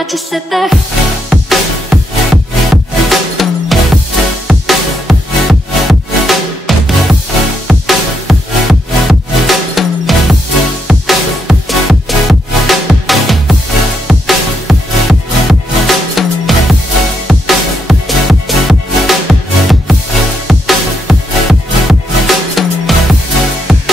I just sit there.